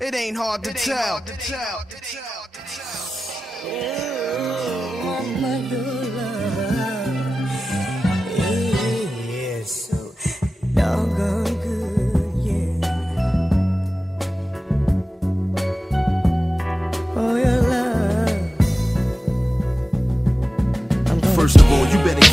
It ain't hard to tell.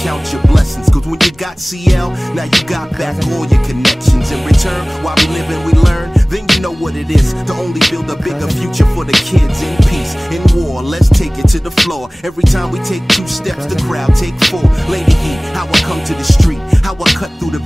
Count your blessings. Cause when you got CL, now you got back all your connections. In return, while we live and we learn, then you know what it is to only build a bigger future for the kids in peace. In war, let's take it to the floor. Every time we take two steps, the crowd take four. Lady Heat, how I come to the street, how I cut through the.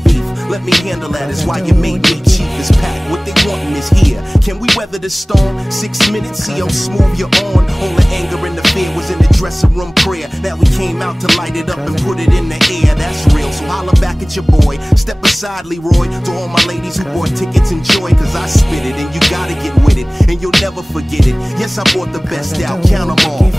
Let me handle that, is why you made me chief as pack. What they wantin' is here. Can we weather the storm? Six minutes, C.L. Smooth you're on. All the anger and the fear was in the dressing room prayer. Now we came out to light it up and put it in the air. That's real. So holla back at your boy. Step aside, Leroy. To all my ladies who bought tickets, enjoy. Cause I spit it and you gotta get with it. And you'll never forget it. Yes, I bought the best out. Count 'em all.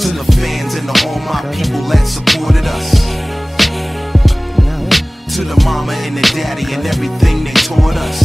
To the fans and to all my people that supported us. To the mama and the daddy and everything they taught us.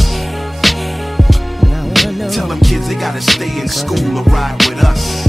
now I know. Tell them kids they gotta stay in school or ride with us.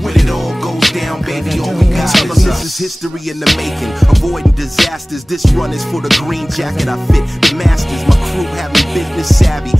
When it all goes down, baby, all we got Tell them this is history in the making. Avoiding disasters. This run is for the green jacket I fit. The masters, my crew have me business savvy.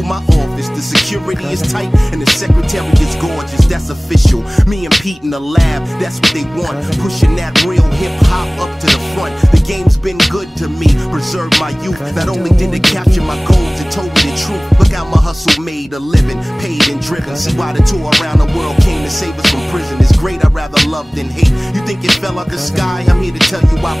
My office. The security is tight and the secretary is gorgeous. That's official. Me and Pete in the lab, that's what they want. Pushing that real hip hop up to the front. The game's been good to me. Preserve my youth. Not only did it capture my goals, it told me the truth. Look how my hustle made a living, paid and driven. See why the tour around the world came to save us from prison. It's great, I'd rather love than hate. You think it fell out the sky? I'm here to tell you I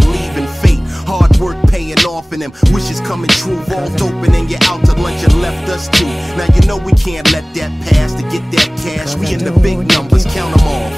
believe in fate. Hard work paying off and them wishes coming true. Vault open and you're out to lunch and left us too. Now you know we can't let that pass to get that cash. We in the big numbers, count them off.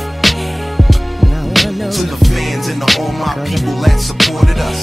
To the fans and to all my people that supported us.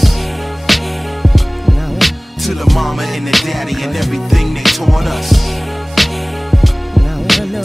To the mama and the daddy and everything they taught us.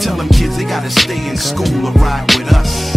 Tell them kids they gotta stay in school or ride with us.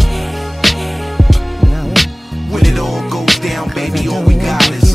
When it all goes down, baby, all we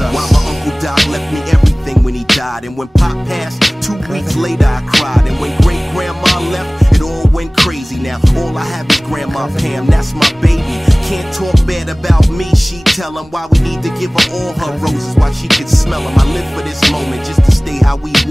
got is us. While my Uncle Doc left me everything when he died. And when Pop passed, two weeks later I cried. And when great grandma left, it all went crazy. Now all I have is Grandma Pam, that's my baby. Can't talk bad about me, she tell him why we need to give her all her roses while she can smell them. I live for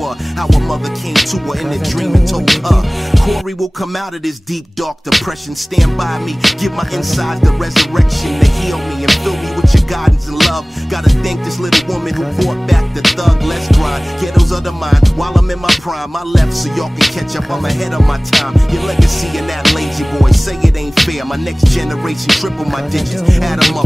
how we. How her mother came to her in a dream and told her, Corey will come out of this deep, dark depression. Stand by me, give my insides the resurrection to heal me and fill me with your guidance and love. Gotta thank this little woman who brought back the thug. Let's grind, ghettos of the mind. While I'm in my prime, I left so y'all can catch up. I'm ahead of my time. Your legacy and that lazy boy say it ain't fair. My next generation triple my digits, add 'em up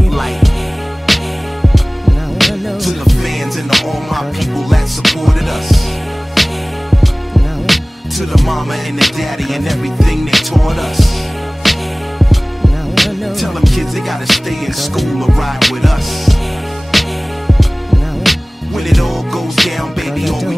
like now I know. to the fans and to all my people that supported us. To the mama and the daddy and everything they taught us. Tell them kids they gotta stay in school or ride with us. When it all goes down, baby, all we